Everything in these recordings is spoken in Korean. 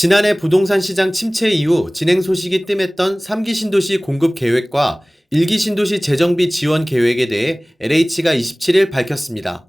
지난해 부동산 시장 침체 이후 진행 소식이 뜸했던 3기 신도시 공급 계획과 1기 신도시 재정비 지원 계획에 대해 LH가 27일 밝혔습니다.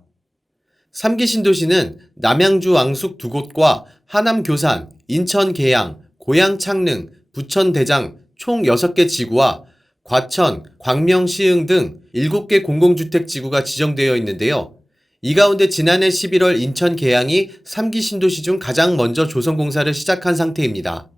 3기 신도시는 남양주 왕숙 두 곳과 하남 교산, 인천 계양, 고양 창릉, 부천 대장 총 6개 지구와 과천, 광명 시흥 등 7개 공공주택 지구가 지정되어 있는데요. 이 가운데 지난해 11월 인천 계양이 3기 신도시 중 가장 먼저 조성 공사를 시작한 상태입니다.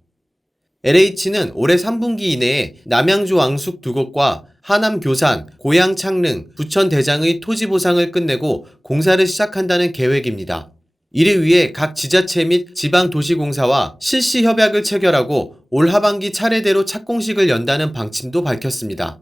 LH는 올해 3분기 이내에 남양주 왕숙 두 곳과 하남 교산, 고양 창릉, 부천 대장의 토지 보상을 끝내고 공사를 시작한다는 계획입니다. 이를 위해 각 지자체 및 지방도시공사와 실시 협약을 체결하고 올 하반기 차례대로 착공식을 연다는 방침도 밝혔습니다.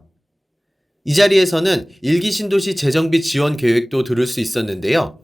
이 자리에서는 일기 신도시 재정비 지원 계획도 들을 수 있었는데요.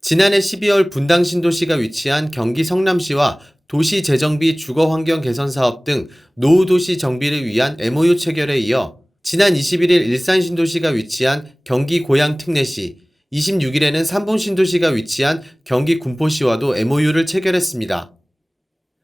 지난해 12월 분당 신도시가 위치한 경기 성남시와 도시 재정비 주거 환경 개선 사업 등 노후 도시 정비를 위한 MOU 체결에 이어 지난 21일 일산 신도시가 위치한 경기 고양 특례시, 26일에는 삼본 신도시가 위치한 경기 군포시와도 MOU를 체결했습니다.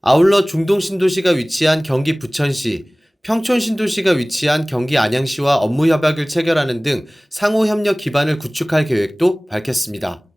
아울러 중동 신도시가 위치한 경기 부천시, 평촌 신도시가 위치한 경기 안양시와 업무 협약을 체결하는 등 상호 협력 기반을 구축할 계획도 밝혔습니다.